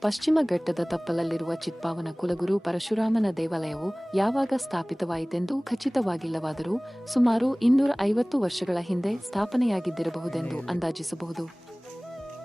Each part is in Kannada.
ಪಶ್ಚಿಮ ಘಟ್ಟದ ತಪ್ಪಲಲ್ಲಿರುವ ಚಿತ್ಪಾವನ ಕುಲಗುರು ಪರಶುರಾಮನ ದೇವಾಲಯವು ಯಾವಾಗ ಸ್ಥಾಪಿತವಾಯಿತೆಂದು ಖಚಿತವಾಗಿಲ್ಲವಾದರೂ ಸುಮಾರು ಇನ್ನೂರ ಐವತ್ತು ವರ್ಷಗಳ ಹಿಂದೆ ಸ್ಥಾಪನೆಯಾಗಿದ್ದಿರಬಹುದೆಂದು ಅಂದಾಜಿಸಬಹುದು.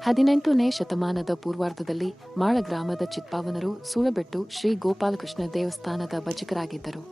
ಹದಿನೆಂಟನೇ ಶತಮಾನದ ಪೂರ್ವಾರ್ಧದಲ್ಲಿ ಮಾಳ ಗ್ರಾಮದ ಚಿತ್ಪಾವನರು ಸೂಳಬೆಟ್ಟು ಶ್ರೀ ಗೋಪಾಲಕೃಷ್ಣ ದೇವಸ್ಥಾನದ ಭಜಕರಾಗಿದ್ದರು.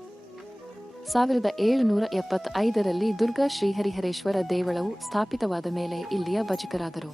ಸಾವಿರದ ಏಳುನೂರ ಎಪ್ಪತ್ತೈದರಲ್ಲಿ ದುರ್ಗಾ ಶ್ರೀಹರಿಹರೇಶ್ವರ ದೇವಳವು ಸ್ಥಾಪಿತವಾದ ಮೇಲೆ ಇಲ್ಲಿಯ ಭಜಕರಾದರು.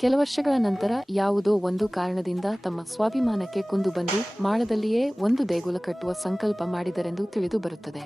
ಕೆಲ ವರ್ಷಗಳ ನಂತರ ಯಾವುದೋ ಒಂದು ಕಾರಣದಿಂದ ತಮ್ಮ ಸ್ವಾಭಿಮಾನಕ್ಕೆ ಕುಂದು ಬಂದು ಮಾಳದಲ್ಲಿಯೇ ಒಂದು ದೇಗುಲ ಕಟ್ಟುವ ಸಂಕಲ್ಪ ಮಾಡಿದರೆಂದು ತಿಳಿದು ಬರುತ್ತದೆ.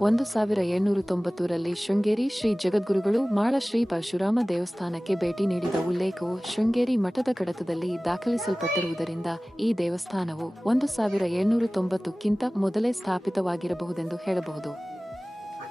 ಒಂದು ಸಾವಿರ ಏಳ್ನೂರು ತೊಂಬತ್ತೂರಲ್ಲಿ ಶೃಂಗೇರಿ ಶ್ರೀ ಜಗದ್ಗುರುಗಳು ಮಾಳ ಶ್ರೀ ಪರಶುರಾಮ ದೇವಸ್ಥಾನಕ್ಕೆ ಭೇಟಿ ನೀಡಿದ ಉಲ್ಲೇಖವು ಶೃಂಗೇರಿ ಮಠದ ಕಡತದಲ್ಲಿ ದಾಖಲಿಸಲ್ಪಟ್ಟಿರುವುದರಿಂದ ಈ ದೇವಸ್ಥಾನವು ಒಂದು ಸಾವಿರ ಏಳ್ನೂರು ತೊಂಬತ್ತಕ್ಕಿಂತ ಮೊದಲೇ ಸ್ಥಾಪಿತವಾಗಿರಬಹುದೆಂದು ಹೇಳಬಹುದು.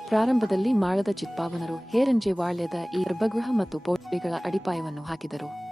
ಪ್ರಾರಂಭದಲ್ಲಿ ಮಾಳದ ಚಿತ್ಪಾವನರು ಹೇರಂಜೆ ವಾಳ್ಯದ ಈ ಗರ್ಭಗೃಹ ಮತ್ತು ಪೌಳಿಗಳ ಅಡಿಪಾಯವನ್ನು ಹಾಕಿದರು.